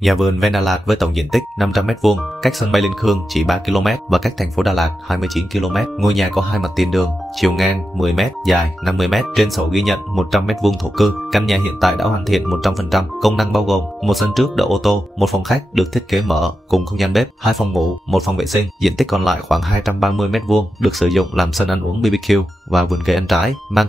Nhà vườn ven Đà Lạt với tổng diện tích 500m2, cách sân bay Liên Khương chỉ 3 km và cách thành phố Đà Lạt 29 km. Ngôi nhà có hai mặt tiền đường, chiều ngang 10m, dài 50m. Trên sổ ghi nhận 100m2 thổ cư. Căn nhà hiện tại đã hoàn thiện 100%. Công năng bao gồm một sân trước đậu ô tô, một phòng khách được thiết kế mở cùng không gian bếp, hai phòng ngủ, một phòng vệ sinh. Diện tích còn lại khoảng 230m2 được sử dụng làm sân ăn uống BBQ và vườn cây ăn trái, mang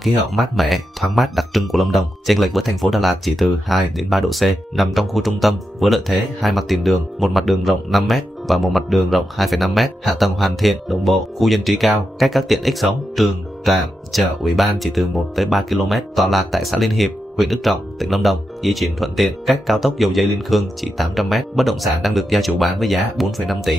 khí hậu mát mẻ, thoáng mát đặc trưng của Lâm Đồng. Chênh lệch với thành phố Đà Lạt chỉ từ 2 đến 3 độ C, nằm trong khu trung tâm với lợi thế hai mặt tiền đường, một mặt đường rộng 5m và một mặt đường rộng 2,5m, hạ tầng hoàn thiện, đồng bộ, khu dân trí cao, cách các tiện ích sống, trường, trạm, chợ, ủy ban chỉ từ 1 tới 3 km, tọa lạc tại xã Liên Hiệp, huyện Đức Trọng, tỉnh Lâm Đồng, di chuyển thuận tiện, cách cao tốc dầu dây Liên Khương chỉ 800m, bất động sản đang được gia chủ bán với giá 4,5 tỷ,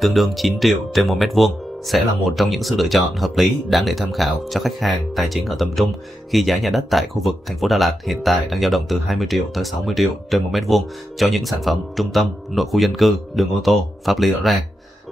tương đương 9 triệu trên 1 mét vuông sẽ là một trong những sự lựa chọn hợp lý đáng để tham khảo cho khách hàng tài chính ở tầm trung khi giá nhà đất tại khu vực thành phố Đà Lạt hiện tại đang dao động từ 20 triệu tới 60 triệu trên một mét vuông cho những sản phẩm trung tâm, nội khu dân cư, đường ô tô, pháp lý rõ ràng.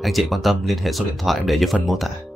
Anh chị quan tâm liên hệ số điện thoại em để dưới phần mô tả.